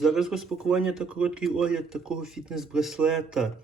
Зараз розпакування та короткий огляд такого фітнес-браслета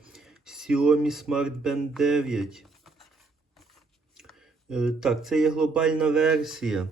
Xiaomi Smart Band 9. Е, Так, це є глобальна версія.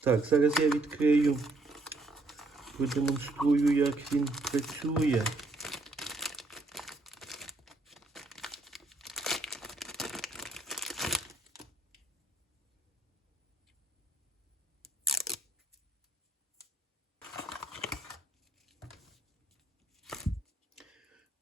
Так, зараз я відкрию, продемонструю, як він працює.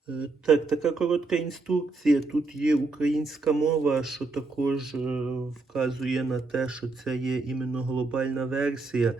Е, Так, така коротка інструкція. Тут є українська мова, що також е, вказує на те, що це є іменно глобальна версія.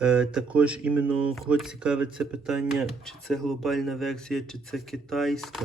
Е, Також іменно кого цікавить питання, чи це глобальна версія, чи це китайська.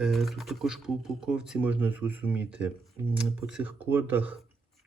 Е, Тут також по упаковці можна зрозуміти. По цих кодах,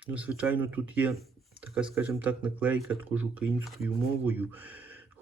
ну, звичайно, тут є така, скажімо так, наклейка також українською мовою.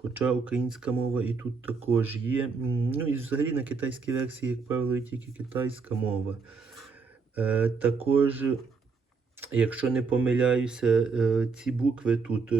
Хоча українська мова і тут також є. Ну і взагалі на китайській версії, як правило, є тільки китайська мова. Е, також, якщо не помиляюся, е, ці букви тут е,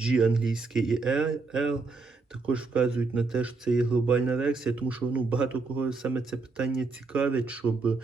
G англійське і L, L також вказують на те, що це є глобальна версія, тому що ну, багато кого саме це питання цікавить, щоб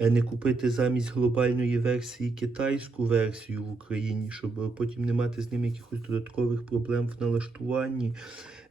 не купити замість глобальної версії китайську версію в Україні, щоб потім не мати з ним якихось додаткових проблем в налаштуванні.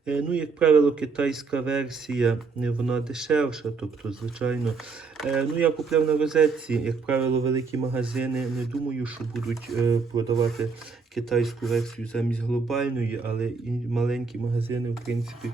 Е, Ну, як правило, китайська версія е, вона дешевша, тобто, звичайно. Е, Ну, я купляв на розетці, як правило, великі магазини не думаю, що будуть е, продавати китайську версію замість глобальної, але і маленькі магазини, в принципі,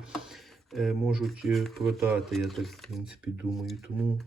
е, можуть е, продати, я так, в принципі, думаю. Тому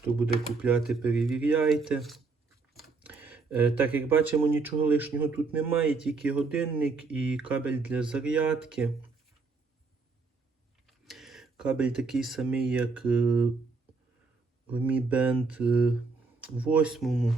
хто буде купляти, перевіряйте. Е, Так, як бачимо, нічого лишнього тут немає, тільки годинник і кабель для зарядки. Кабель такий самий, як е, в Mi Band е, 8.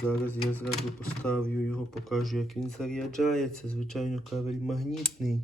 Зараз я зразу поставлю його, покажу, як він заряджається. Звичайно, кабель магнітний.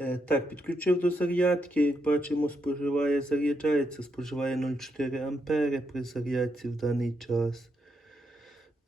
Е, Так, підключив до зарядки, як бачимо, споживає, заряджається, споживає 0,4 ампери при зарядці в даний час.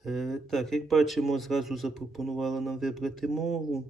Е, Так, як бачимо, зразу запропонувала нам вибрати мову.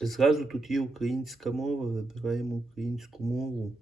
Зразу тут є українська мова, вибираємо українську мову.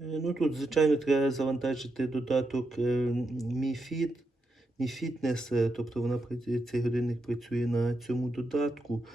Е, Ну тут, звичайно, треба завантажити додаток е, Mi тобто вона цей годинник працює на цьому додатку.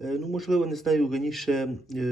Е, Ну, можливо, не знаю, раніше е,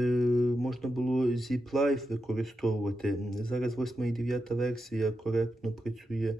можна було Zip Life використовувати. Зараз 8 і 9 версія коректно працює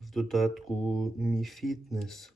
в додатку Mi Fitness.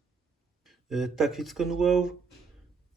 Е, Так, відсканував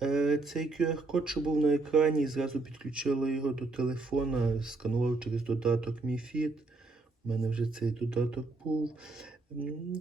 е, цей QR-код, що був на екрані, і зразу підключила його до телефона, сканував через додаток Mi Fit. У мене вже цей додаток був.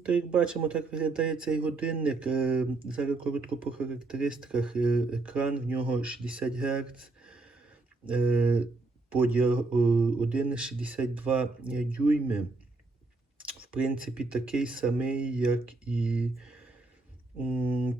То як бачимо, так виглядає цей годинник. Е, Зараз коротко по характеристиках. Е, Екран в нього 60 Гц, е, по е, 1,62 дюйми. В принципі, такий самий, як і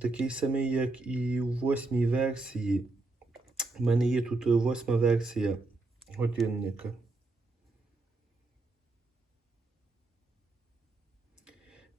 такий самий, як і в восьмій версії. У мене є тут восьма версія годинника.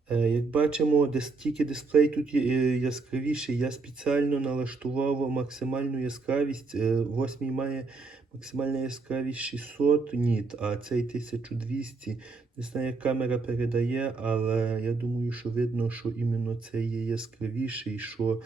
Як бачимо, тільки дисплей тут е, яскравіший. Я спеціально налаштував максимальну яскравість. Е, Восьмий має максимальна яскравість 600 ніт, а цей 1200. Не знаю, як камера передає, але я думаю, що видно, що іменно цей є яскравіший, що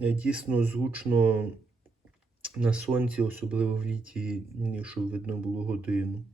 е, дійсно зручно на сонці, особливо в літі, м, щоб видно було годину.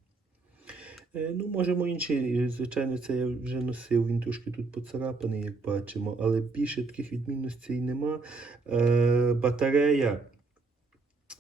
Е, Ну, можемо інший, е, звичайно, це я вже носив, він трошки тут поцарапаний, як бачимо, але більше таких відмінностей нема. Е, батарея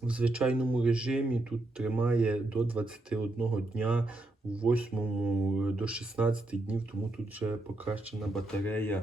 в звичайному режимі тут тримає до 21 дня, в 8 до 16 днів, тому тут вже покращена батарея.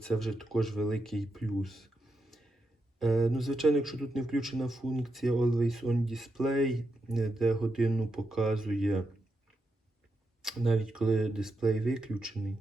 Це вже також великий плюс. Ну, звичайно, якщо тут не включена функція Always On Display, де годину показує навіть коли дисплей виключений.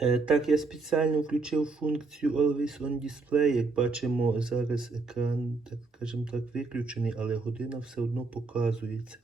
Е, Так, я спеціально включив функцію Always On Display. Як бачимо, зараз екран, так скажімо так, виключений, але година все одно показується.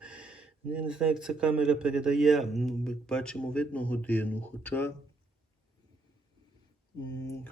Ну, я не знаю, як ця камера передає, як бачимо, видно годину, хоча.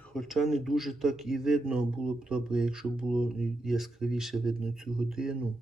Хоча не дуже так і видно, було б добре, якщо було яскравіше видно цю годину.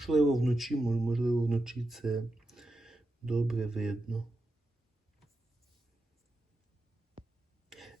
Можливо, вночі, можливо, вночі це добре видно.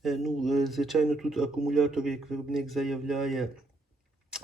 Е, Ну, е, звичайно, тут акумулятор, як виробник заявляє,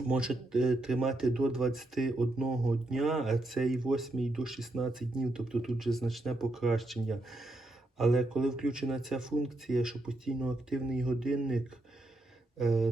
може е, тримати до 21 дня, а цей 8 і до 16 днів, тобто тут вже значне покращення. Але коли включена ця функція, що постійно активний годинник,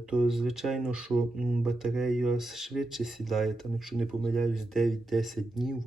то звичайно, що батарея швидше сідає, там, якщо не помиляюсь, 9-10 днів.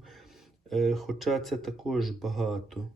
Е, Хоча це також багато.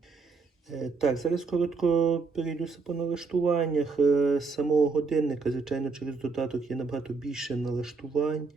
Е, Так, зараз коротко перейдуся по налаштуваннях е, самого годинника. Звичайно, через додаток є набагато більше налаштувань.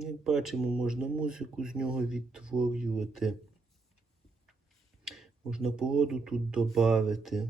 Як бачимо, можна музику з нього відтворювати. Можна погоду тут додати.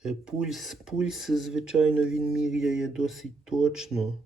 Пульс, пульс, звичайно, він міряє досить точно.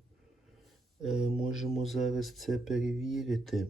Е, Можемо зараз це перевірити.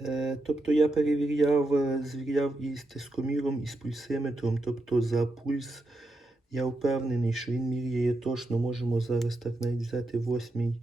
Е, Тобто я перевіряв, е, звіряв із тискоміром, і з пульсиметром. Тобто за пульс я впевнений, що він міряє точно. Можемо зараз так навіть взяти восьмий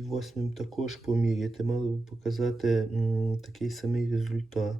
і восьмим також поміряти. Мали б показати м, такий самий результат.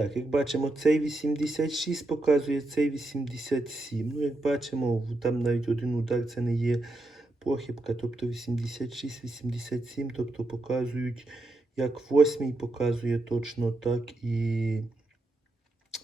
Так, як бачимо, цей 86 показує, цей 87. Ну, як бачимо, там навіть один удар це не є похибка. Тобто 86, 87, тобто показують, як восьмий показує точно, так і.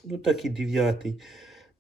Ну, так і дев'ятий.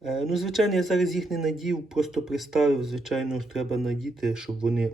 Е, ну, звичайно, я зараз їх не надів, просто приставив. Звичайно треба надіти, щоб вони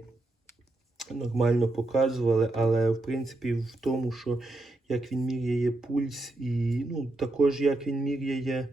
нормально показували, але в принципі в тому, що як він міряє пульс, і ну, також як він міряє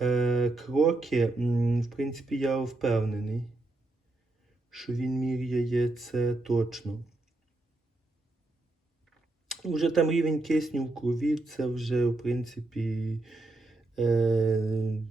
е, кроки, в принципі, я впевнений, що він міряє це точно. Вже там рівень кисню в крові, це вже, в принципі, е,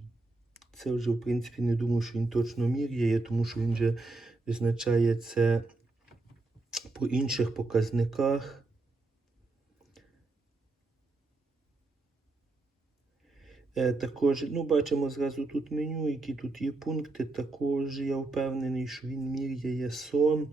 це вже, в принципі, не думаю, що він точно міряє, тому що він вже визначає це по інших показниках. Також, ну, бачимо зразу тут меню, які тут є пункти. Також я впевнений, що він міряє сон.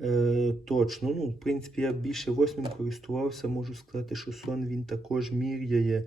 Е, точно. Ну, в принципі, я більше восьмим користувався, можу сказати, що сон він також міряє.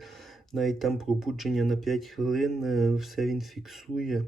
Навіть там пробудження на 5 хвилин, е, все він фіксує.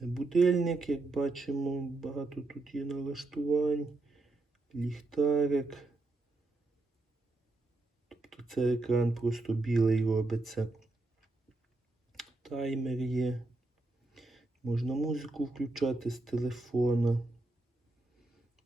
Будильник, як бачимо, багато тут є налаштувань, ліхтарик. Тобто це екран просто білий робиться. Таймер є. Можна музику включати з телефона.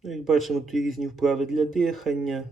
Ну, як бачимо, тут різні вправи для дихання.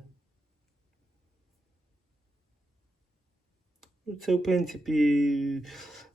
Ну, це, в принципі,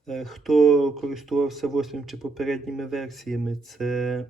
е, хто користувався восьмим чи попередніми версіями, це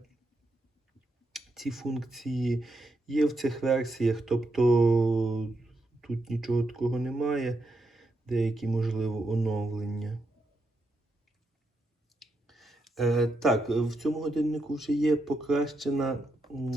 ці функції є в цих версіях, тобто тут нічого такого немає, деякі, можливо, оновлення. Е, так, в цьому годиннику вже є покращена,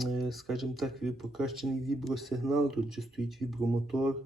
е, скажімо так, покращений вібросигнал. Тут вже стоїть вібромотор.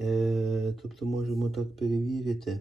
Е, тобто можемо так перевірити.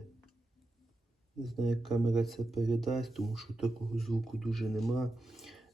Не знаю, як камера це передасть, тому що такого звуку дуже нема.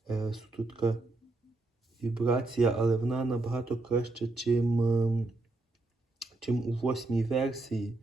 Е, суто така вібрація, але вона набагато краща, чим, ем, чим у восьмій версії.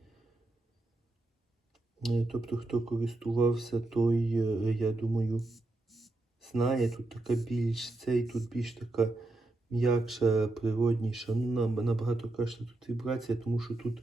Е, Тобто, хто користувався, той, е, я думаю, знає, тут така більш цей, тут більш така м'якша, природніша. Ну, набагато краща тут вібрація, тому що тут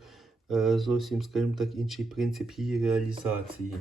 е, зовсім, скажімо так, інший принцип її реалізації.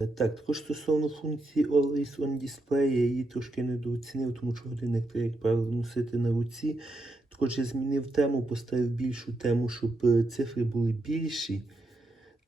Е, Так, також стосовно функції Always on Display, я її трошки недооцінив, тому що годинник треба, як правило, носити на руці. Також я змінив тему, поставив більшу тему, щоб е, цифри були більші.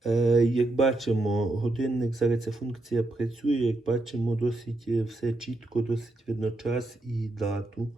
Е, Як бачимо, годинник зараз ця функція працює. Як бачимо, досить все чітко, досить видно час і дату.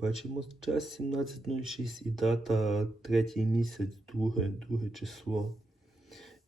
Бачимо час 17.06 і дата третій місяць, друге, друге число.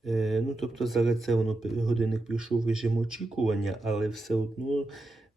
Е, ну, тобто зараз це воно годинник прийшов в режим очікування, але все одно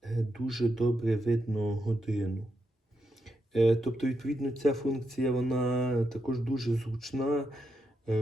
е, дуже добре видно годину. Е, тобто, відповідно, ця функція вона також дуже зручна,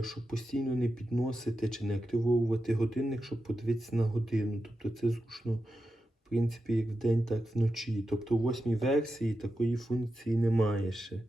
щоб постійно не підносити чи не активовувати годинник, щоб подивитися на годину. Тобто це зручно, в принципі, як вдень, так і вночі. Тобто у восьмій версії такої функції немає ще.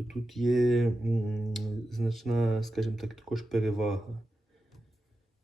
Тобто тут є значна, скажімо так, також перевага.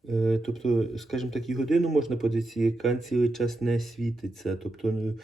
Е, Тобто, скажімо так, і годину можна подивитися, екран цілий час не світиться. Тобто, ну,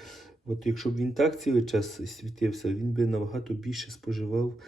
от якщо б він так цілий час світився, він би набагато більше споживав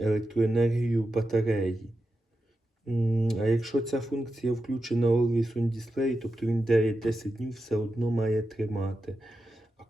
електроенергію батареї. А якщо ця функція включена Always on Display, тобто він 9-10 днів все одно має тримати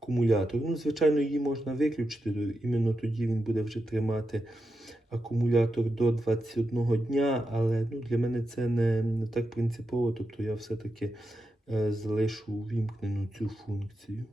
акумулятор. Ну, звичайно, її можна виключити, іменно тоді він буде вже тримати акумулятор до 21 дня, але ну, для мене це не, не так принципово, тобто я все-таки е, залишу увімкнену цю функцію.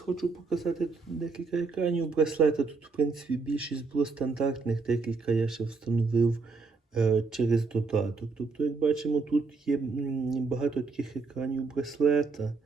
Хочу показати декілька екранів браслета. Тут, в принципі, більшість було стандартних, декілька я ще встановив е, через додаток. Тобто, як бачимо, тут є багато таких екранів браслета.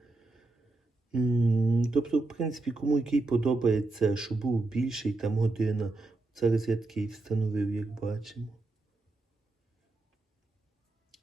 Тобто, в принципі, кому який подобається, щоб був більший там година. Зараз я такий встановив, як бачимо.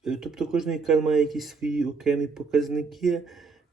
Е, Тобто кожен екран має якісь свої окремі показники.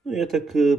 Ну, я так е,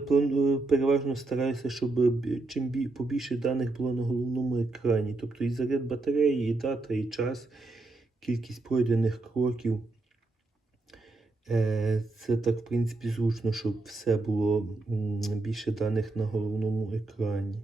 переважно стараюся, щоб чим побільше даних було на головному екрані. Тобто і заряд батареї, і дата, і час, кількість пройдених кроків. Е, Це так, в принципі, зручно, щоб все було більше даних на головному екрані.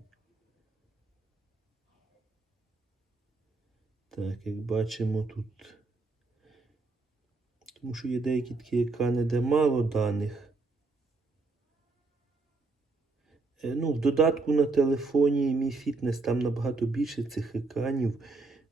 Так, як бачимо тут. Тому що є деякі такі екрани, де мало даних. Е, Ну, в додатку на телефоні мій фітнес там набагато більше цих екранів.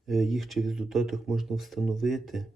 Е, Їх через додаток можна встановити.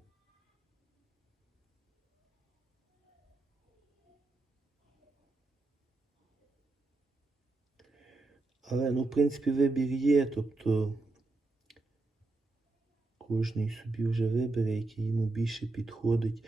Але, ну, в принципі, вибір є, тобто кожний собі вже вибере, який йому більше підходить.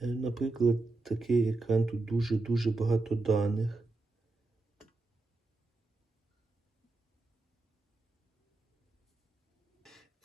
Е, Наприклад, такий екран тут дуже-дуже багато даних.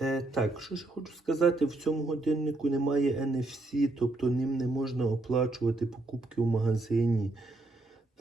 Е, так, що ж хочу сказати, в цьому годиннику немає NFC, тобто ним не можна оплачувати покупки в магазині.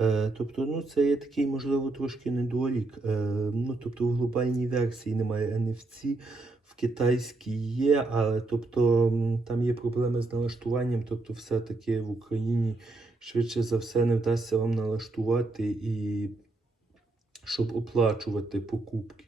Е, тобто, ну, це є такий, можливо, трошки недолік. Е, ну, тобто в глобальній версії немає NFC, в китайській є, але тобто, там є проблеми з налаштуванням, тобто все-таки в Україні швидше за все не вдасться вам налаштувати і щоб оплачувати покупки.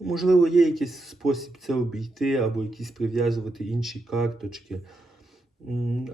Можливо, є якийсь спосіб це обійти або якісь прив'язувати інші карточки.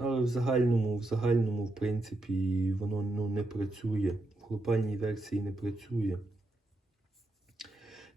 Але в загальному, в загальному, в принципі, воно ну, не працює. В глобальній версії не працює.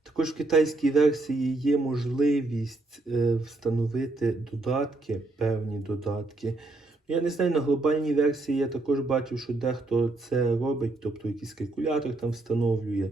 Також в китайській версії є можливість е, встановити додатки, певні додатки. Я не знаю, на глобальній версії я також бачив, що дехто це робить, тобто якийсь калькулятор там встановлює.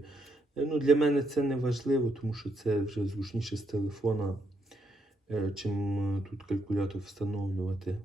Е, Ну, для мене це не важливо, тому що це вже зручніше з телефона, чим е, тут калькулятор встановлювати.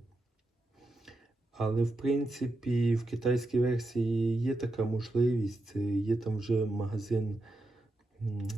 Але в принципі в китайській версії є така можливість, е, є там вже магазин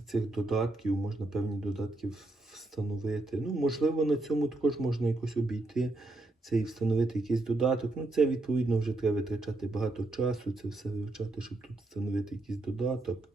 цих додатків, можна певні додатки встановити. Ну, можливо, на цьому також можна якось обійти це і встановити якийсь додаток. Ну, це відповідно вже треба витрачати багато часу, це все вивчати, щоб тут встановити якийсь додаток.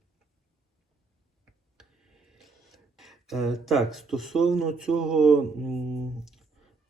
Е, так, стосовно цього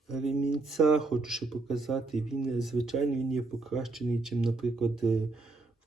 ремінця, хочу ще показати, він, е, звичайно, він є покращений, чим, наприклад, е, в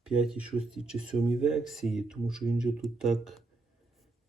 5, 6 чи 7 версії, тому що він же тут так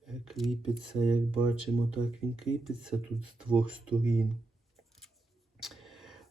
е, кріпиться, як бачимо, так він кріпиться тут з двох сторін.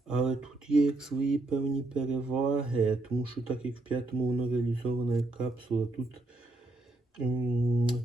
Але тут є як свої певні переваги, тому що так як в п'ятому воно реалізована як капсула, тут,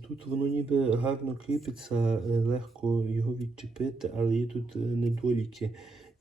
тут воно ніби гарно кріпиться, е, легко його відчепити, але є тут е, недоліки.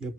Я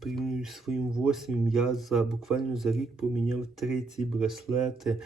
порівнюю своїм восьмим, я за буквально за рік поміняв три ці браслети.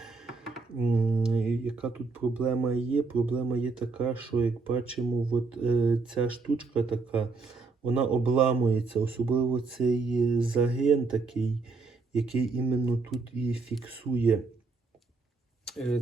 Яка тут проблема є? Проблема є така, що як бачимо, от, е, ця штучка така, вона обламується, особливо цей загин такий, який іменно тут і фіксує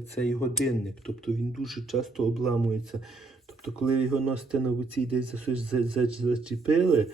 цей годинник. Тобто він дуже часто обламується. Тобто, коли його носите на руці десь за щось за- за- зачепили,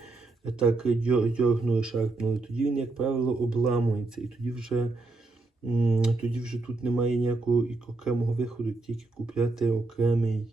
е, так дьо- дьоргнули, шарпнули, тоді він, як правило, обламується. І тоді вже, тоді вже тут немає ніякого і окремого виходу, тільки купляти окремий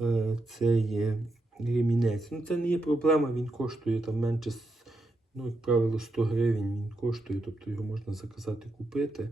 е, цей е, ремінець. Ну, це не є проблема, він коштує там менше, ну, як правило, 100 гривень він коштує, тобто його можна заказати купити.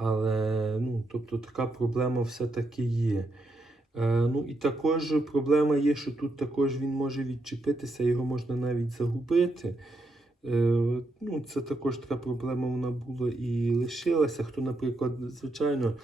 Але ну, тобто, така проблема все-таки є. Е, ну і також проблема є, що тут також він може відчепитися, його можна навіть загубити. Е, ну, це також така проблема вона була і лишилася. Хто, наприклад, звичайно,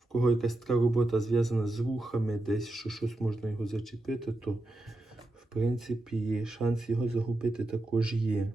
в кого якась така робота зв'язана з рухами, десь що щось можна його зачепити, то в принципі шанс його загубити також є.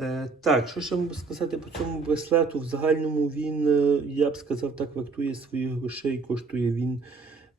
Е, так, що ще можу сказати по цьому браслету? В загальному він, е, я б сказав, так вартує своїх грошей, коштує він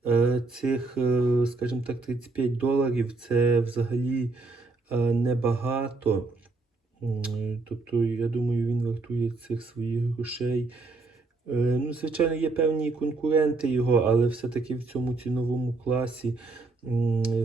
е, цих, скажімо так, 35 доларів. Це взагалі небагато. Тобто, я думаю, він вартує цих своїх грошей. Ну, звичайно, є певні конкуренти його, але все-таки в цьому ціновому класі,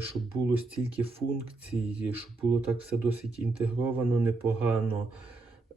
щоб було стільки функцій, щоб було так все досить інтегровано, непогано.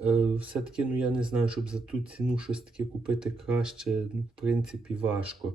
Е, Все-таки, ну я не знаю, щоб за ту ціну щось таке купити краще, ну, в принципі, важко.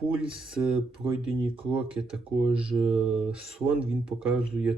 Пульс, е, пройдені кроки, також е, сон він показує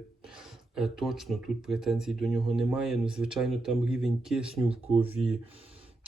точно, тут претензій до нього немає. Ну, звичайно, там рівень кисню в крові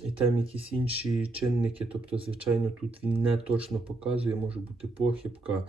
і там якісь інші чинники. Тобто, звичайно, тут він не точно показує, може бути похибка.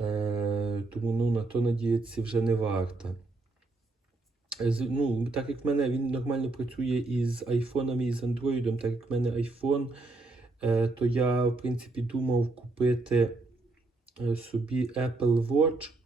Е, тому ну, на то надіятися вже не варто. Е, Ну, так як в мене він нормально працює і з айфонами, і з андроїдом, так як в мене айфон, е, то я, в принципі, думав купити е, собі Apple Watch.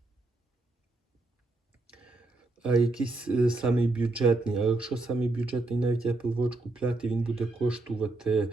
А якийсь е, самий бюджетний. А якщо самий бюджетний навіть Apple Watch купляти, він буде коштувати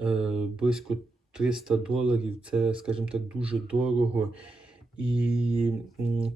е, близько 300 доларів. Це, скажімо так, дуже дорого. І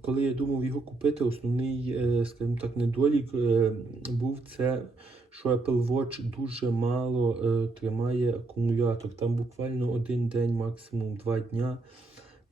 коли я думав його купити, основний, е, скажімо так, недолік е, був це, що Apple Watch дуже мало тримає акумулятор. Там буквально один день, максимум два дня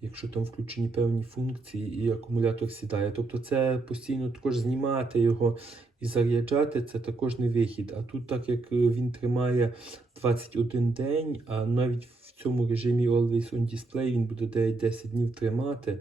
якщо там включені певні функції і акумулятор сідає. Тобто це постійно також знімати його і заряджати, це також не вихід. А тут, так як е, він тримає 21 день, а навіть в цьому режимі Always on Display він буде 9-10 днів тримати.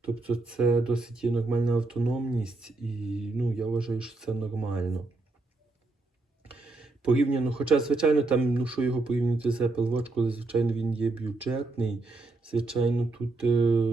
Тобто це досить є нормальна автономність, і ну, я вважаю, що це нормально. Порівняно, хоча, звичайно, там, ну що його порівнювати з Apple Watch, коли, звичайно, він є бюджетний. Звичайно, тут е,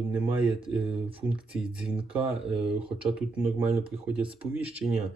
немає е, функції дзвінка, е, хоча тут нормально приходять сповіщення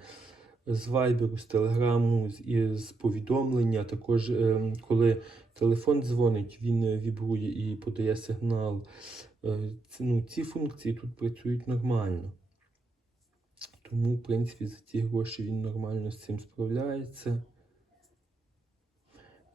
з Viber, з Телеграму, з, з повідомлення. Також, е, коли телефон дзвонить, він е, вібрує і подає сигнал. Е, ці, ну, ці функції тут працюють нормально. Тому, в принципі, за ті гроші він нормально з цим справляється.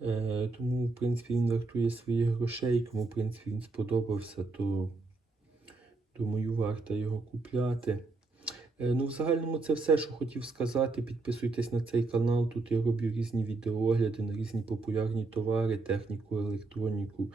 Е, тому, в принципі, він вартує своїх грошей. Кому, в принципі, він сподобався, то думаю, варто його купляти. Е, ну, в загальному це все, що хотів сказати. Підписуйтесь на цей канал. Тут я роблю різні відеоогляди на різні популярні товари, техніку, електроніку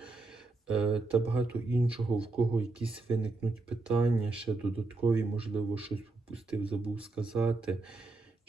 е, та багато іншого. В кого якісь виникнуть питання, ще додаткові, можливо, щось пропустив, забув сказати.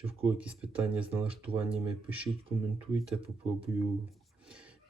Чи в кого якісь питання з налаштуваннями, пишіть, коментуйте, попробую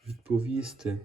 відповісти.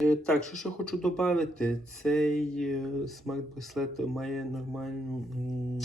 Е, Так, що ще хочу додати, цей е, смарт-браслет має нормальну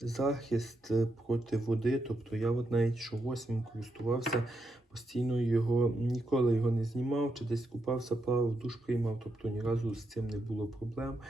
захист е, проти води. Тобто я от навіть що восьмим користувався, постійно його ніколи його не знімав, чи десь купався, плавав, душ приймав, тобто ні разу з цим не було проблем.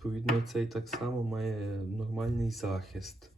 Відповідно, цей так само має нормальний захист.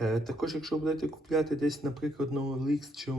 Е, також, якщо будете купляти десь, наприклад, на OLX чи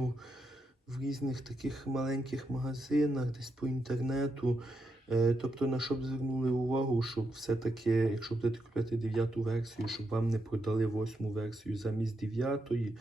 в різних таких маленьких магазинах, десь по інтернету, е, тобто на що б звернули увагу, щоб все-таки, якщо будете купляти дев'яту версію, щоб вам не продали восьму версію замість дев'ятої.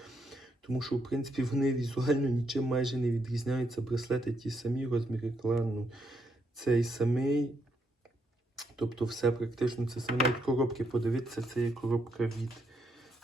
Тому що, в принципі, вони візуально нічим майже не відрізняються. Браслети ті самі, розмір екрану цей самий. Тобто все практично це саме. Навіть коробки подивіться, це є коробка від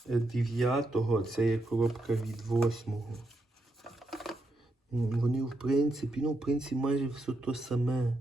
9, це є коробка від 8. Вони, в принципі, ну, в принципі, майже все то саме.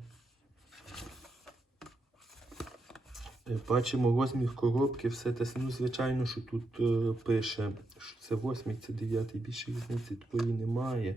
Е, Бачимо розмір коробки, все те саме. Ну, звичайно, що тут е, пише, що це 8, це 9, більше різниці такої немає.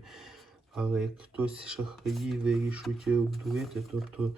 Але як хтось шахраї вирішують обдурити, то, то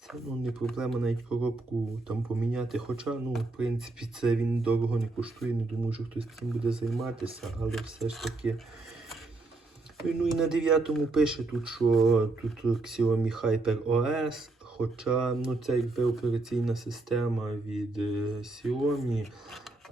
це ну, не проблема навіть коробку там поміняти. Хоча, ну, в принципі, це він дорого не коштує, не думаю, що хтось цим буде займатися, але все ж таки. Ну і на 9 пише тут, що тут Xiaomi Hyper OS, хоча ну, це якби операційна система від е, Xiaomi.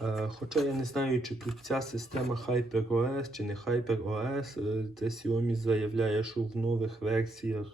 Е, Хоча я не знаю, чи тут ця система HyperOS чи не HyperOS. Е, Це Xiaomi заявляє, що в нових версіях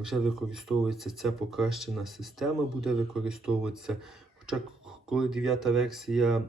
вже використовується ця покращена система, буде використовуватися. Хоча коли дев'ята версія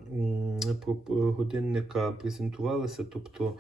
про годинника презентувалася, тобто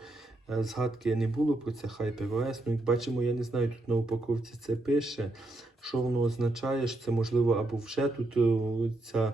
е, згадки не було про це HyperOS. Ну, як бачимо, я не знаю, тут на упаковці це пише. Що воно означає, що це можливо або вже тут е, ця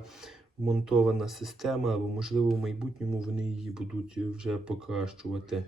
монтована система, або, можливо, в майбутньому вони її будуть вже покращувати.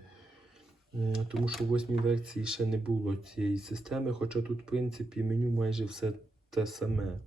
М, Тому що в восьмій версії ще не було цієї системи, хоча тут, в принципі, меню майже все те саме.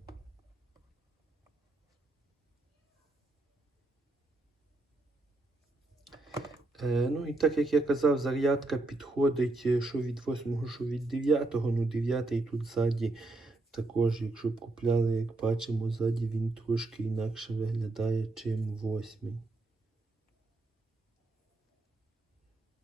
Е, ну і так як я казав, зарядка підходить е, що від 8, що від 9. Ну, 9 тут ззаді також, якщо б купляли, як бачимо, ззаді він трошки інакше виглядає, чим 8.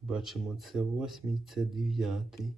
Бачимо, це восьмий, це дев'ятий.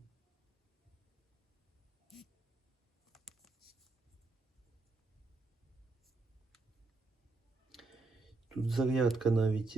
Тут зарядка навіть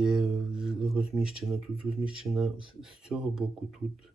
розміщена, тут розміщена з цього боку, тут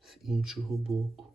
з іншого боку.